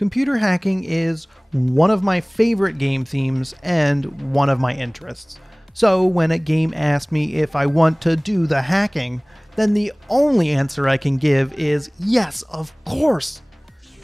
Computer hacking is one of my favorite game themes and one of my interests. So when a game asks me if I want to do the hacking, then the only answer I can give is yes, of course.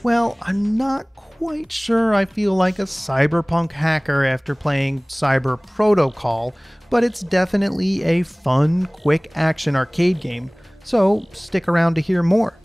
Well, I'm not quite sure I feel like a cyberpunk hacker after playing Cyber Protocol, but it's definitely a fun, quick action arcade game, so stick around to hear more.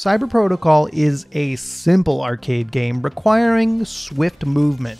Cyber Protocol is a simple arcade game requiring swift movement.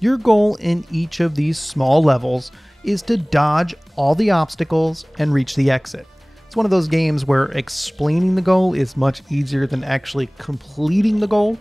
Your goal in each of these small levels is to dodge all the obstacles and reach the exit. It's one of those games where explaining the goal is much easier than actually completing the goal.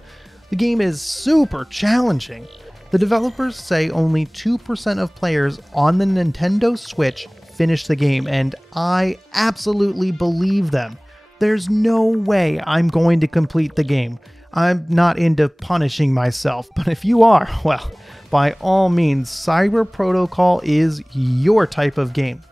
The game is super challenging. The developers say only 2% of players on the Nintendo Switch finish the game, and I absolutely believe them. There's no way I'm going to complete the game. I'm not into punishing myself, but if you are, well, by all means, Cyber Protocol is your type of game.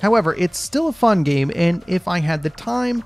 However, it's still a fun game, and if I had the time,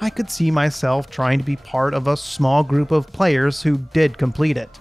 I could see myself trying to be part of a small group of players who did complete it.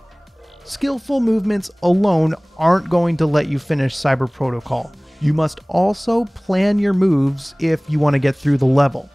Skillful movements alone aren't going to let you finish Cyber Protocol. You must also plan your moves if you want to get through the level.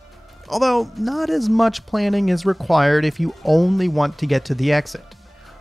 Although, not as much planning is required if you only want to get to the exit.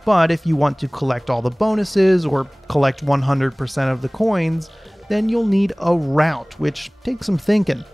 But if you want to collect all the bonuses or collect 100% of the coins, then you'll need a route, which takes some thinking.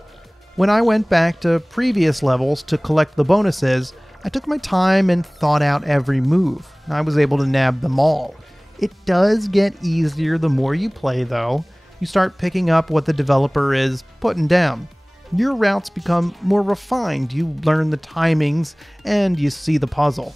When I went back to previous levels to collect the bonuses, I took my time and thought out every move. I was able to nab them all. It does get easier the more you play, though. You start picking up what the developer is putting down. Your routes become more refined, you learn the timings, and you see the puzzle.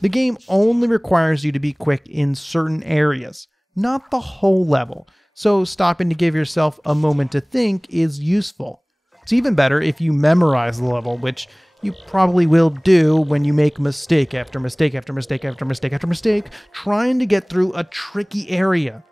The game only requires you to be quick in certain areas, not the whole level, so stopping to give yourself a moment to think is useful. It's even better if you memorize the level, which you probably will do when you make mistake after mistake after mistake after mistake after mistake, trying to get through a tricky area.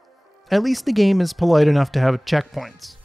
At least the game is polite enough to have checkpoints.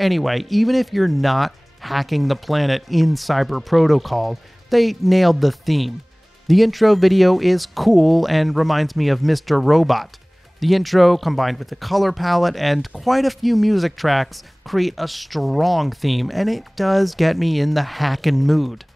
Anyway, even if you're not hacking the planet in Cyber Protocol, they nailed the theme. The intro video is cool and reminds me of Mr. Robot. The intro, combined with the color palette and quite a few music tracks, create a strong theme, and it does get me in the hackin' mood.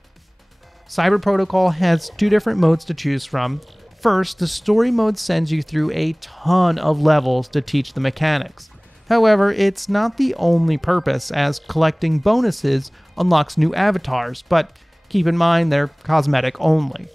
Cyber Protocol has two different modes to choose from. First, the story mode sends you through a ton of levels to teach the mechanics. However, it's not the only purpose, as collecting bonuses unlocks new avatars, but keep in mind they're cosmetic only.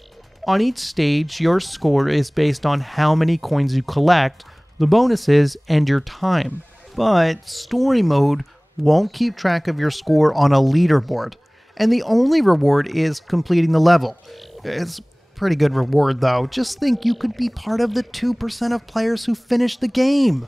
On each stage, your score is based on how many coins you collect, the bonuses, and your time. But story mode won't keep track of your score on a leaderboard, and the only reward is completing the level. It's pretty good reward though. Just think you could be part of the 2% of players who finish the game.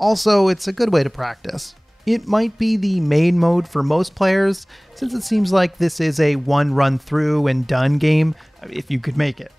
Also, it's a good way to practice. It might be the main mode for most players, since it seems like this is a one run through and done game, if you could make it.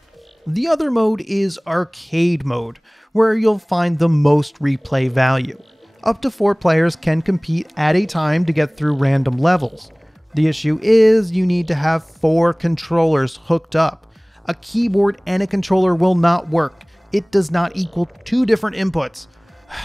The other mode is arcade mode, where you'll find the most replay value. Up to four players can compete at a time to get through random levels. The issue is you need to have four controllers hooked up. A keyboard and a controller will not work. It does not equal two different inputs.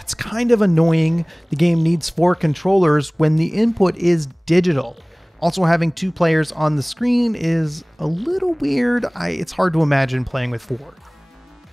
It's kind of annoying. The game needs four controllers when the input is digital. Also, having two players on the screen is a little weird. I, it's hard to imagine playing with four.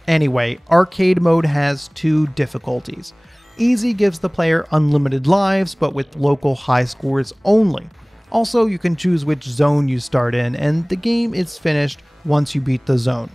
Anyway, arcade mode has two difficulties. Easy gives the player unlimited lives, but with local high scores only. Also, you can choose which zone you start in, and the game is finished once you beat the zone.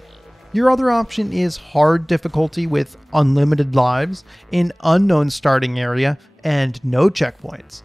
Your other option is hard difficulty with unlimited lives, an unknown starting area, and no checkpoints.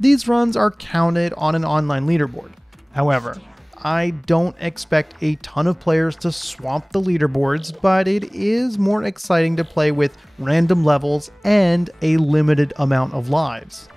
These runs are counted on an online leaderboard. However, I don't expect a ton of players to swamp the leaderboards, but it is more exciting to play with random levels and a limited amount of lives.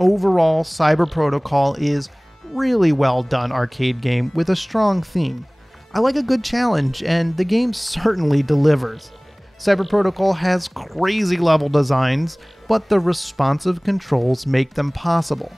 Overall, Cyber Protocol is really well done arcade game with a strong theme. I like a good challenge, and the game certainly delivers. Cyber Protocol has crazy level designs, but the responsive controls make them possible.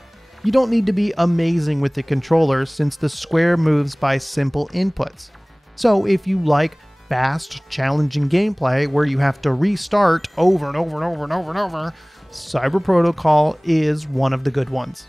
You don't need to be amazing with the controller since the square moves by simple inputs. So if you like fast, challenging gameplay where you have to restart over and over and over and over and over, Cyber Protocol is one of the good ones.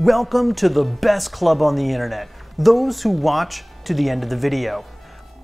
Welcome to the best club on the internet, those who watch to the end of the video.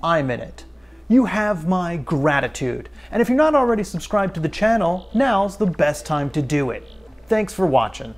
I'm in it. You have my gratitude, and if you're not already subscribed to the channel, now's the best time to do it. Thanks for watching.